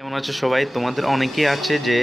কেমন আছে সবাই? তোমাদের অনেকেই আছে যে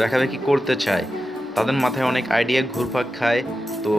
লেখালেখি করতে চায়। তাদের মাথায় অনেক আইডিয়া ঘুরপাক খায়। তো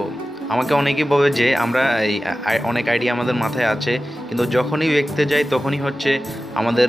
আমাকে অনেকেই বলে যে, আমরা এই অনেক আইডিয়া আমাদের মাথায় আছে। কিন্তু যখনই লিখতে যাই, তখনই হচ্ছে আমাদের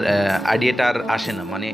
আইডিয়াটা আর আসে না। মানে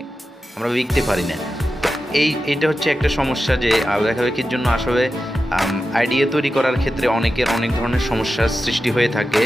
আমরা লিখতে পারি না। এই এটা হচ্ছে একটা সমস্যা যে লেখালেখির জন্য আসলে আইডিয়া তৈরি করার ক্ষেত্রে অনেকের অনেক ধরনের সমস্যার সৃষ্টি হয়ে থাকে।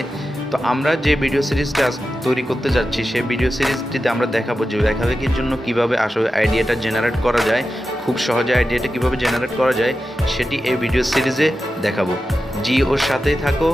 তো আমরা যে ভিডিও সিরিজটা তৈরি করতে যাচ্ছি, সেই ভিডিও সিরিজটিতে আমরা দেখাবো যে লেখালেখির জন্য কীভাবে আসলে আইডিয়াটা জেনারেট করা যায়, খুব সহজে আইডিয়াটা কীভাবে জেনারেট করা যায়, সেটি এই ভিডিও সিরিজে দেখাবো। জি ওর সাথেই থাকো,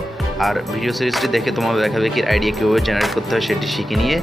আর ভিডিও সিরিজটি দেখে তোমার লেখালেখির আইডিয়া কীভাবে জেনারেট করতে হয় সেটি শিখে নিয়ে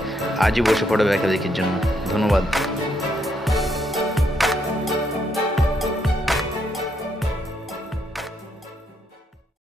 আজই বসে পড়ো লেখালেখির জন্য। ধন্যবাদ।